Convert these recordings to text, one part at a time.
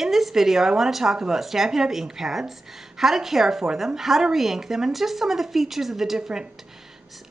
In this video, I want to talk about Stampin' Up! ink pads, how to care for them, how to re-ink them, and just some of the features of the different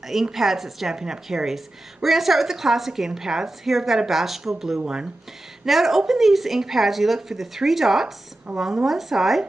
ink pads that Stampin' Up! carries. We're going to start with the classic ink pads. Here I've got a Bashful Blue one. Now to open these ink pads, you look for the three dots along the one side.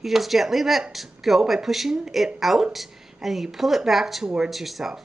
You just gently let go by pushing it out, and you pull it back towards yourself.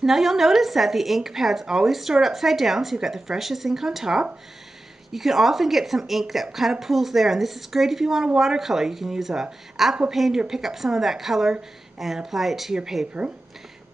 Now you'll notice that the ink pad's always stored upside down, so you've got the freshest ink on top. You can often get some ink that kind of pools there, and this is great if you want a watercolor. You can use a Aqua Painter pick up some of that color and apply it to your paper.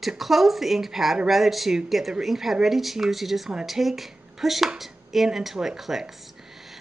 To close the ink pad, or rather to get the ink pad ready to use, you just want to take, push it in until it clicks.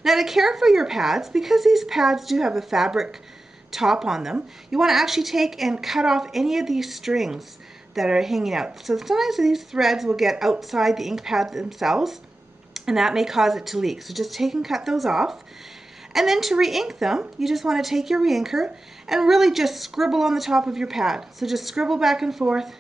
Now to care for your pads, because these pads do have a fabric top on them, you want to actually take and cut off any of these strings that are hanging out. So sometimes these threads will get outside the ink pad themselves and that may cause it to leak. So just take and cut those off. And then to re-ink them, you just want to take your re-inker and really just scribble on the top of your pad. So just scribble back and forth,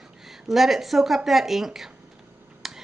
let it soak up that ink.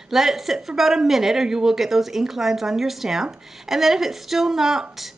Let it sit for about a minute or you will get those ink lines on your stamp. And then if it's still not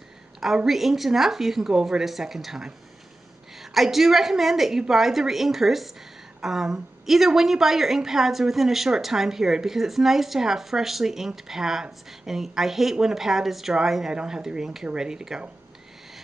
uh, re-inked enough, you can go over it a second time. I do recommend that you buy the re-inkers um, either when you buy your ink pads or within a short time period because it's nice to have freshly inked pads and I hate when a pad is dry and I don't have the reinker ready to go.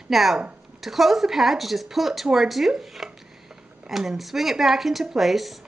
Now to close the pad you just pull it towards you and then swing it back into place.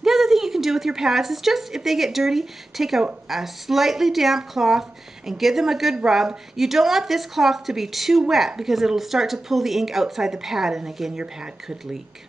The other thing you can do with your pads is just if they get dirty take a, a slightly damp cloth and give them a good rub. You don't want this cloth to be too wet because it'll start to pull the ink outside the pad and again your pad could leak.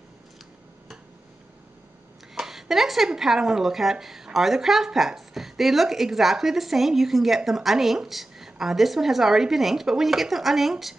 The next type of pad I want to look at are the craft pads. They look exactly the same. You can get them uninked. Uh, this one has already been inked, but when you get them uninked,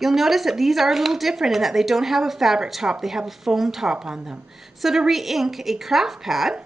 you'll notice that these are a little different in that they don't have a fabric top, they have a foam top on them. So to re-ink a craft pad,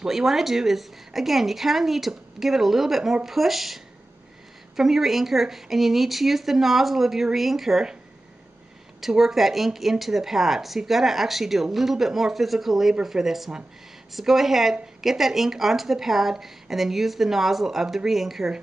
what you want to do is, again, you kind of need to give it a little bit more push from your re-inker, and you need to use the nozzle of your re-inker to work that ink into the pad. So you've got to actually do a little bit more physical labor for this one. So go ahead, get that ink onto the pad, and then use the nozzle of the re-inker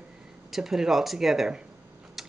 to put it all together.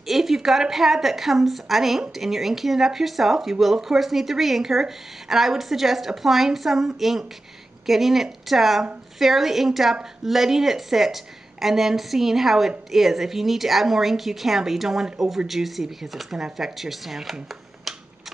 If you've got a pad that comes uninked and you're inking it up yourself, you will of course need the re-inker, and I would suggest applying some ink, getting it uh, fairly inked up, letting it sit, and then seeing how it is. If you need to add more ink, you can, but you don't want it over juicy because it's going to affect your stamping.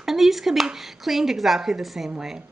And these can be cleaned exactly the same way.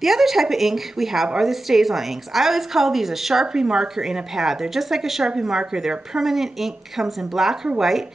The other type of ink we have are the StazOn inks. I always call these a Sharpie marker in a pad. They're just like a Sharpie marker. They're a permanent ink, comes in black or white.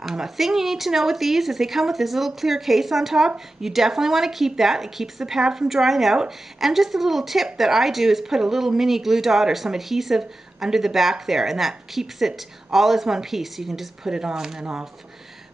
Um, a thing you need to know with these is they come with this little clear case on top. You definitely want to keep that. It keeps the pad from drying out. And just a little tip that I do is put a little mini glue dot or some adhesive under the back there and that keeps it all as one piece. You can just put it on and off.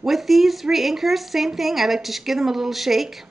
With these re-inkers, same thing. I like to give them a little shake.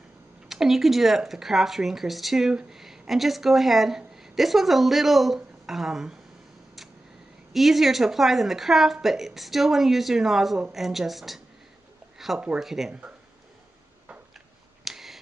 And you can do that with the craft re-inkers too. And just go ahead. This one's a little um, easier to apply than the craft, but still want to use your nozzle and just help work it in.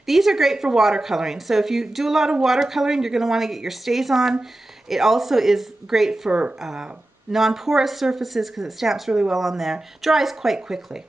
These are great for watercoloring. So if you do a lot of watercoloring, you're going to want to get your StazOn. It also is great for uh, non-porous surfaces because it stamps really well on there. Dries quite quickly.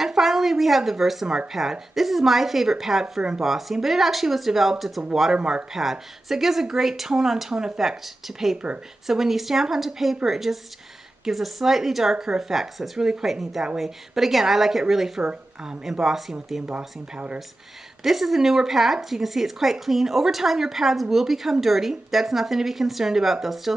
And finally, we have the Versamark pad. This is my favorite pad for embossing, but it actually was developed as a watermark pad. So it gives a great tone-on-tone -tone effect to paper. So when you stamp onto paper, it just gives a slightly darker effect. So it's really quite neat that way. But again, I like it really for um, embossing with the embossing powders. This is a newer pad, so you can see it's quite clean. Over time, your pads will become dirty. That's nothing to be concerned about. They'll still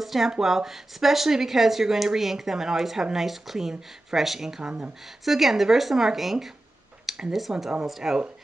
stamp well, especially because you're going to re-ink them and always have nice, clean, fresh ink on them. So again, the Versamark ink, and this one's almost out,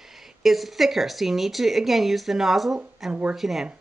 is thicker. So you need to, again, use the nozzle and work it in.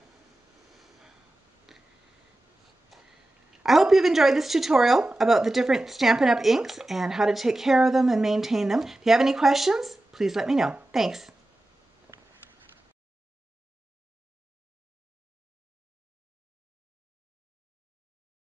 I hope you've enjoyed this tutorial about the different Stampin' Up! inks and how to take care of them and maintain them. If you have any questions, please let me know. Thanks.